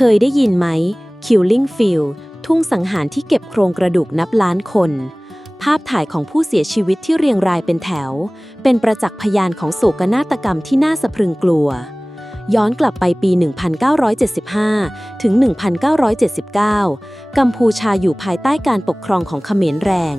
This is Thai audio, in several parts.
เคยได้ยินไหม Killing Field ทุ่งสังหารที่เก็บโครงกระดูกนับล้านคน ภาพถ่ายของผู้เสียชีวิตที่เรียงรายเป็นแถว เป็นประจักษ์พยานของโศกนาฏกรรมที่น่าสะพรึงกลัว ย้อนกลับไปปี 1975 ถึง 1979 กัมพูชาอยู่ภายใต้การปกครองของเขมรแรง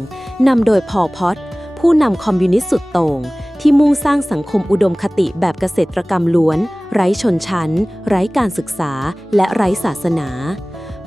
นำโดยพอพอตผู้นำคอมมิวนิสต์สุดโต่งที่มุ่งสร้างสังคมอุดมคติแบบเกษตรกรรมล้วน ไร้ชนชั้น ไร้การศึกษา และไร้ศาสนา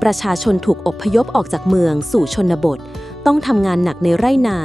ประชาชนถูกอบพยพออกจากเมืองสู่ชนบท ต้องทำงานหนักในไร่นา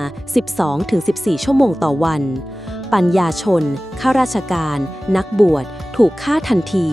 12-14 ชั่วโมงต่อวัน ปัญญาชน ข้าราชการ นักบวช ถูกฆ่าทันที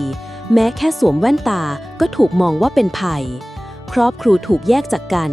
แม้แค่สวมแว่นตาก็ถูกมองว่าเป็นภัย ครอบครูถูกแยกจากกัน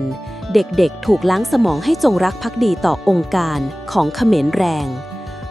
เด็กๆ ถูกล้างสมองให้จงรักภักดีต่อองค์การของเขมรแรง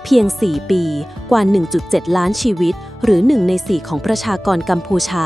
เพียง 4 ปีกว่า 1.7 ล้านชีวิต หรือ 1 ใน 4 ของประชากรกัมพูชา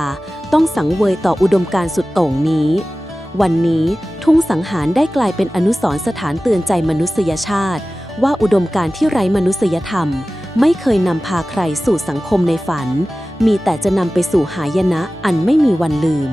ต้องสังเวยต่ออุดมการณ์สุดโต่งนี้ วันนี้ทุ่งสังหารได้กลายเป็นอนุสรณ์สถานเตือนใจมนุษยชาติ ว่าอุดมการณ์ที่ไร้มนุษยธรรม ไม่เคยนำพาใครสู่สังคมในฝัน มีแต่จะนำไปสู่หายนะอันไม่มีวันลืม